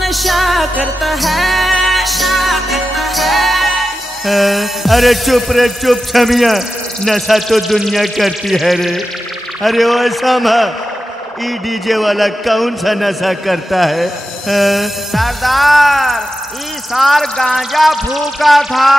नशा करता है? नशा करता है। हाँ, अरे चुप रे चुप छमिया। नशा तो दुनिया करती है रे। अरे वो समा ई डीजे वाला कौन सा नशा करता है? हाँ, सरदार ई सार गांजा फूका था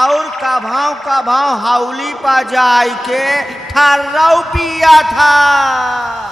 और कभाव कभाव हाउली पा जाई के ठर्रऊ पिया था।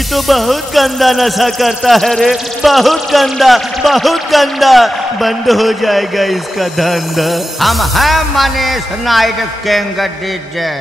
ये तो बहुत गंदा नशा करता है रे। बहुत गंदा बहुत गंदा। बंद हो जाएगा इसका धंधा। हम हैं मनीष नाइट किंग डीजे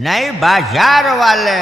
नहीं बाज़ार वाले।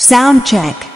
Sound check.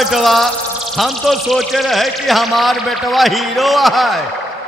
बेटवा, हम तो सोचे रहे कि हमार बेटवा हीरो है,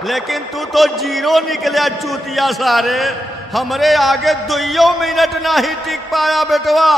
लेकिन तू तो ज़ीरो निकलिया चूतिया सारे। हमरे आगे दुइयो मिनट नहीं टिक पाया बेटवा।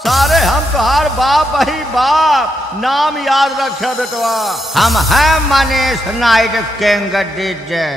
सारे हम तुहार बाप ही बाप, नाम याद रखे बेटवा। हम हैं मनीष नाइट किंग डीजे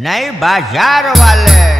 नहीं बाज़ार वाले।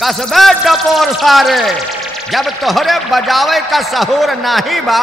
कसबे डपोर सारे। जब तोहरे बजावे का सहूर नाही बा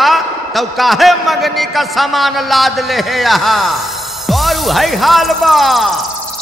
तो काहे मगनी का सामान लाद ले है यहाँ? और वही हाल बा।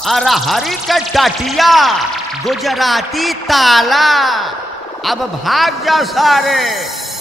अरे हरी के टटिया, गुजराती ताला। अब भाग जा सारे,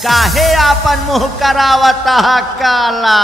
काहे आपन मुँह करावता है काला?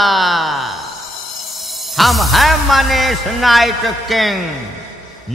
हम हैं मनीष नाइट किंग,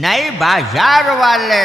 नई बाज़ार वाले।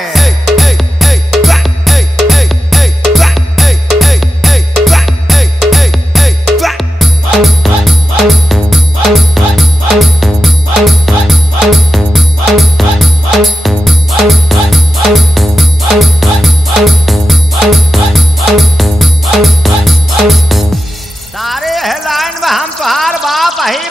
हम तुहार बाप ही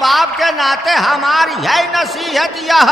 बाप के नाते हमारी यही नसीहत यह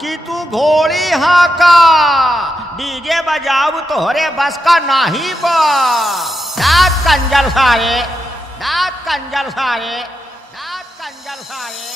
कि तू घोड़ी हाँ का, डीजे बजाऊ तोहरे बस का नाही बा। कंजर सारे दात कंजर सारे दात कंजर सारे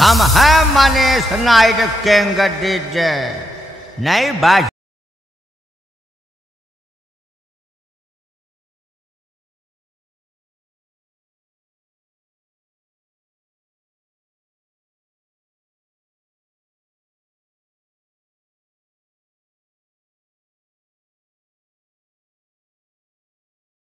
हम हैं मनीष नाइट किंग डीजे नहीं बाज